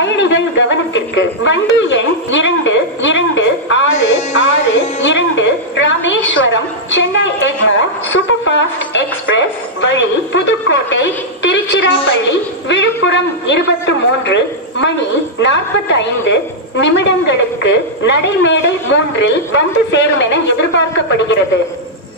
பயணிகள் கவனத்திற்கு. வண்டி எண் இரண்டு இரண்டு ஆறு ஆறு இரண்டு Rameswaram Chennai Egmore super fast express வழி புதுக்கோட்டை திருச்சிராப்பள்ளி விழுப்புரம் இருபத்தி மூன்று மணி நாற்பத்தி ஐந்து நிமிடங்களுக்கு நடைமேடை மூன்றில் வந்து சேரும் என எதிர்பார்க்கப்படுகிறது.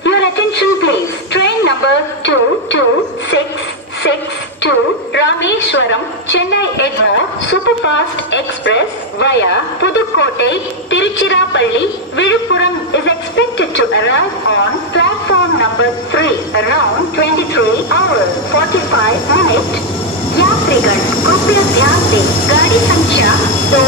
Your attention please. Train number 2266 Rameshwaram, Chennai Egmore Superfast Express via Pudukkottai, Tiruchirappalli, Viluppuram is expected to arrive on platform number 3 around 23 hours 45 minutes. यात्रीगण कृपया ध्यान दें गाड़ी संख्या दो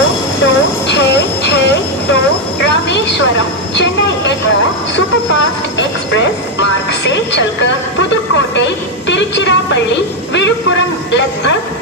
दो छः छः दो रामेश्वरम चेन्नई एगमोर सुपरफास्ट एक्सप्रेस मार्ग से चलकर पुदुकोटை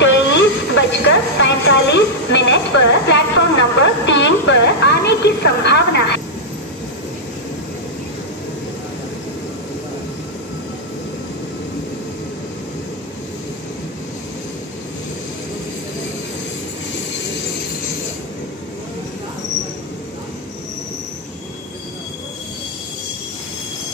तेईस बजकर पैंतालीस मिनट पर प्लेटफॉर्म